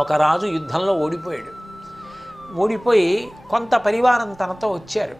ఒక రాజు యుద్ధంలో ఓడిపోయాడు. ఓడిపోయి కొంత పరివారం తనతో వచ్చారు.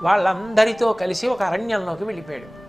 వాళ్ళందరితో కలిసి ఒక అరణ్యంలోకి వెళ్ళిపోయాడు.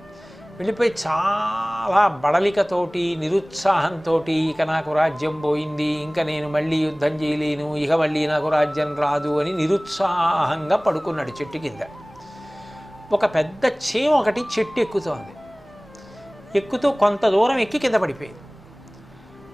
వెళ్ళిపోయి చాలా బడలికతోటి నిరుత్సాహంతో ఇక నాకు రాజ్యం పోయింది ఇంకా నేను మళ్ళీ యుద్ధం చేయలేను ఇక మళ్ళీ నాకు రాజ్యం రాదు అని నిరుత్సాహంగా పడుకున్నాడు చెట్టు కింద. ఒక పెద్ద చీమ ఒకటి చెట్టు ఎక్కుతోంది. ఎక్కుతూ కొంత దూరం ఎక్కి కింద పడిపోయింది.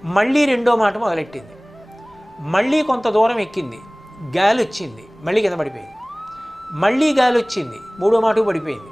మళ్ళీ రెండో మాట మొదలెట్టింది. మళ్ళీ కొంత దూరం ఎక్కింది. గాలి వచ్చింది. మళ్ళీ కింద పడిపోయింది. మళ్ళీ గాలి వచ్చింది. మూడో మాట పడిపోయింది.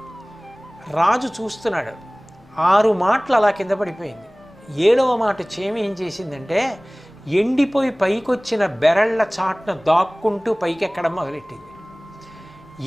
రాజు చూస్తున్నాడు. ఆరు మాటలు అలా కింద పడిపోయింది. ఏడవ మాట చేమి ఏం చేసిందంటే ఎండిపోయి పైకొచ్చిన బెరళ్ళ చాట్న దాక్కుంటూ పైకెక్కడం మొదలెట్టింది.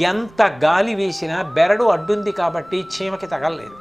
ఎంత గాలి వేసినా బెరడు అడ్డుంది కాబట్టి చీమకి తగలలేదు.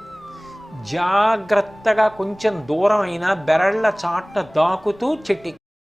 జాగ్రత్తగా కొంచెం దూరం అయినా బెరళ్ళ చాట్న దాకుతూ చెట్టు